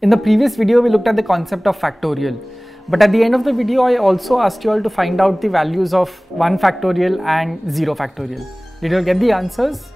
In the previous video, we looked at the concept of factorial. But at the end of the video, I also asked you all to find out the values of 1 factorial and 0 factorial. Did you all get the answers?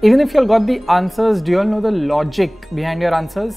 Even if you all got the answers, do you all know the logic behind your answers?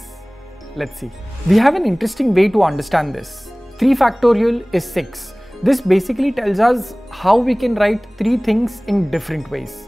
Let's see. We have an interesting way to understand this. 3 factorial is 6. This basically tells us how we can write three things in different ways.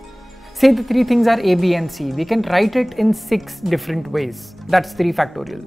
Say the three things are A, B and C. We can write it in 6 different ways. That's 3 factorial.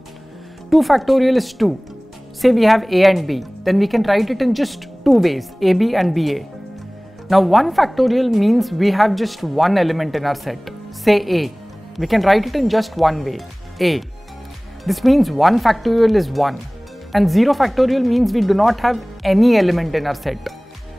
2 factorial is 2. Say we have a and b, then we can write it in just two ways, ab and ba. Now 1 factorial means we have just one element in our set, say a. We can write it in just one way, a. This means 1 factorial is 1 and 0 factorial means we do not have any element in our set.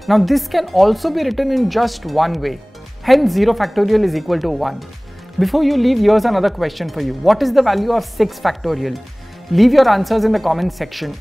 Now this can also be written in just one way, hence 0 factorial is equal to 1. Before you leave, here's another question for you. What is the value of 6 factorial? Leave your answers in the comments section.